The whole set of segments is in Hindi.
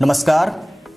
नमस्कार।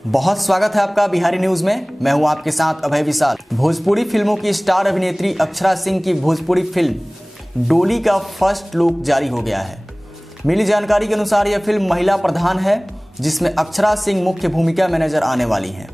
बहुत स्वागत है आपका बिहारी न्यूज़ में। मैं हूँ आपके साथ अभय विशाल। भोजपुरी फ़िल्मों की स्टार अभिनेत्री अक्षरा सिंह की भोजपुरी फ़िल्म, डोली का फ़र्स्ट लुक जारी हो गया है। मिली जानकारी के अनुसार यह फ़िल्म महिला प्रधान है, जिसमें अक्षरा सिंह मुख्य भूमिका में नज़र आने वाली हैं।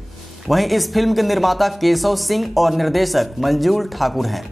वहीं इस फ़िल्म के निर्माता केशव सिंह और निर्देशक मंजूर ठाकुर हैं।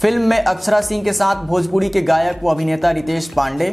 फ़िल्म में अक्षरा सिंह के साथ भोजपुरी के गायक व अभिनेता रितेश पांडे,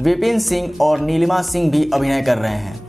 विपिन सिंह और नीलिमा सिंह भी अभिनय कर रहे हैं।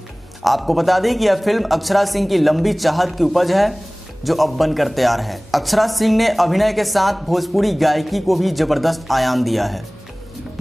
आपको बता दें कि यह फ़िल्म अक्षरा सिंह की लंबी चाहत की उपज है, जो अब बनकर तैयार है। अक्षरा सिंह ने अभिनय के साथ भोजपुरी गायकी को भी ज़बरदस्त आयाम दिया है।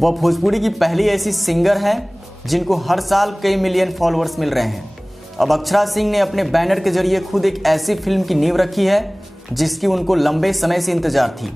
वह भोजपुरी की पहली ऐसी सिंगर है, जिनको हर साल कई मिलियन फॉलोअर्स मिल रहे हैं। अब अक्षरा सिंह ने अपने बैनर के ज़रिए खुद एक ऐसी फ़िल्म की नींव रखी है, जिसकी उनको लंबे समय से इंतज़ार थी।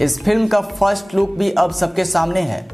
इस फ़िल्म का फ़र्स्ट लुक भी अब सबके सामने है।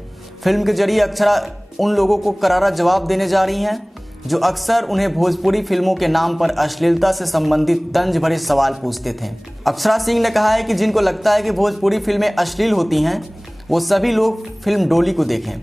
फ़िल्म के ज़रिए अक्षरा उन लोगों को करारा जवाब देने जा रही हैं जो अक्सर उन्हें भोजपुरी फ़िल्मों के नाम पर अश्लीलता से संबंधित तंज भरे सवाल पूछते थे। अक्षरा सिंह ने कहा है कि जिनको लगता है कि भोजपुरी फ़िल्में अश्लील होती हैं, वो सभी लोग फ़िल्म डोली को देखें।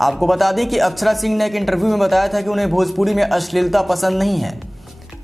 आपको बता दें कि अक्षरा सिंह ने एक इंटरव्यू में बताया था कि उन्हें भोजपुरी में अश्लीलता पसंद नहीं है।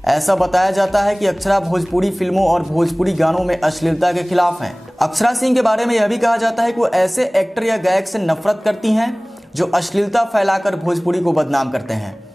ऐसा बताया जाता है कि अक्षरा भोजपुरी फ़िल्मों और भोजपुरी गानों में अश्लीलता के खिलाफ हैं। अक्षरा सिंह के बारे में यह भी कहा जाता है कि वो ऐसे एक्टर या गायक से नफरत करती हैं, जो अश्लीलता फैलाकर भोजपुरी को बदनाम करते हैं।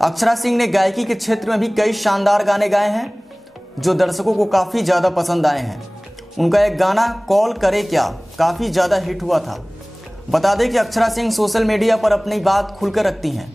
अक्षरा सिंह ने गायकी के क्षेत्र में भी कई शानदार गाने गाए हैं, जो दर्शकों को काफ़ी ज़्यादा पसंद आए हैं। उनका एक गाना, कॉल करे क्या, काफ़ी ज़्यादा हिट हुआ था। बता दें कि अक्षरा सिंह सोशल मीडिया पर अपनी बात खुलकर रखती हैं।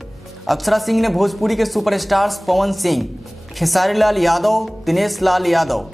अक्षरा सिंह ने भोजपुरी के सुपरस्टार्स पवन सिंह खेसारी लाल यादव, दिनेश लाल यादव,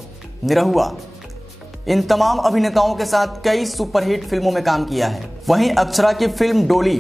निरहुआ, इन तमाम अभिनेताओं के साथ कई सुपरहिट फ़िल्मों में काम किया है। वहीं अक्षरा की फ़िल्म डोली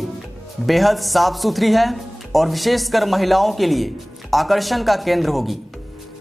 बेहद साफ़ सुथरी है और विशेषकर महिलाओं के लिए आकर्षण का केंद्र होगी।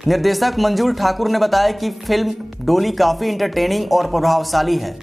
निर्देशक मंजूर ठाकुर ने बताया कि फ़िल्म डोली काफ़ी इंटरटेनिंग और प्रभावशाली है।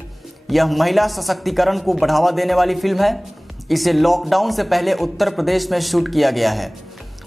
यह महिला सशक्तिकरण को बढ़ावा देने वाली फ़िल्म है। इसे लॉकडाउन से पहले उत्तर प्रदेश में शूट किया गया है।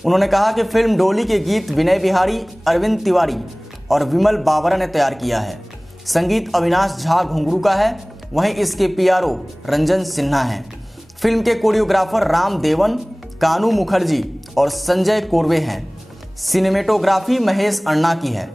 उन्होंने कहा कि फ़िल्म डोली के गीत विनय बिहारी, अरविंद तिवारी और विमल बाबरा ने तैयार किया है। संगीत अविनाश झा घुंगरू का है। वहीं इसके पीआरओ रंजन सिन्हा हैं। फ़िल्म के कोरियोग्राफर राम देवन कानू मुखर्जी और संजय कोरवे हैं। सिनेमेटोग्राफी महेश अन्ना की है।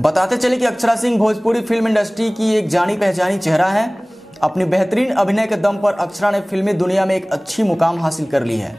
बताते चले कि अक्षरा सिंह भोजपुरी फ़िल्म इंडस्ट्री की एक जानी पहचानी चेहरा है। अपनी बेहतरीन अभिनय के दम पर अक्षरा ने फिल्मी दुनिया में एक अच्छी मुकाम हासिल कर ली है।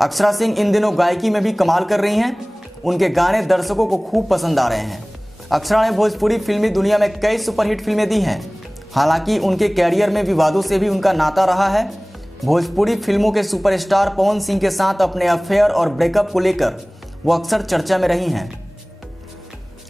अक्षरा सिंह इन दिनों गायकी में भी कमाल कर रही हैं। उनके गाने दर्शकों को खूब पसंद आ रहे हैं। अक्षरा ने भोजपुरी फिल्मी दुनिया में कई सुपरहिट फ़िल्में दी हैं। हालाँकि उनके कैरियर में विवादों से भी उनका नाता रहा है। भोजपुरी फ़िल्मों के सुपरस्टार पवन सिंह के साथ अपने अफेयर और ब्रेकअप को लेकर वो अक्सर चर्चा में रही हैं।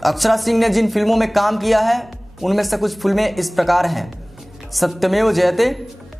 अक्षरा सिंह ने जिन फ़िल्मों में काम किया है, उनमें से कुछ फ़िल्में इस प्रकार हैं। सत्यमेव जयते,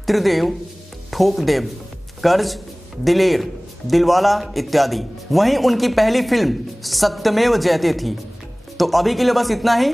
त्रिदेव ठोक देव कर्ज, दिलेर, दिलवाला इत्यादि। वहीं उनकी पहली फ़िल्म सत्यमेव जयते थी। तो अभी के लिए बस इतना ही।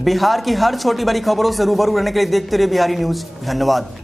बिहार की हर छोटी बड़ी खबरों से रूबरू रहने के लिए देखते रहिए बिहारी न्यूज़। धन्यवाद।